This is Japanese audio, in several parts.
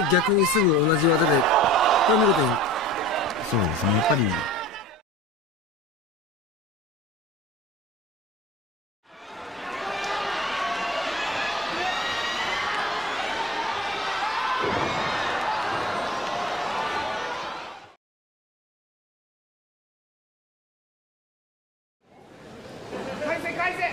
これ実は逆にすぐ同じ技でこれ見事にそうですねやっぱり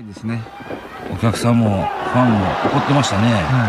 ですねお客さんもファンも怒ってましたね、は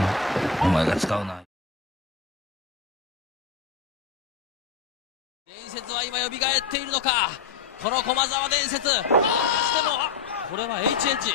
い、お前が使うな。伝説は今蘇っているのか？この駒沢伝説。してもあこれは HH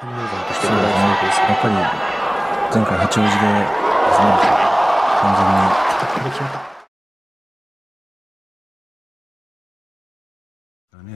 H やっぱり前回八王子でですね完全に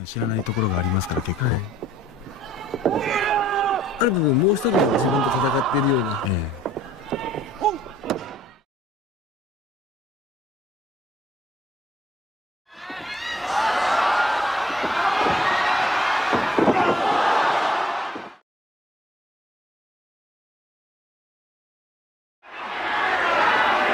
ね知らないところがありますから結構、はい、ある部分もう一人の自分と戦っているような、ええ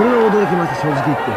これは驚きました正直言って、うん、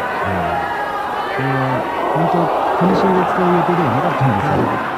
これは本当フィニッシングで使う予定ではなかったんですよ、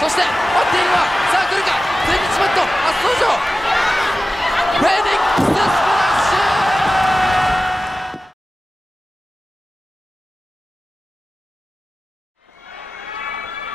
そして待っているのはさあ来るか全日マット初登場フェニックススプラッシュ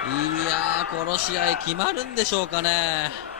いやこの試合決まるんでしょうかね。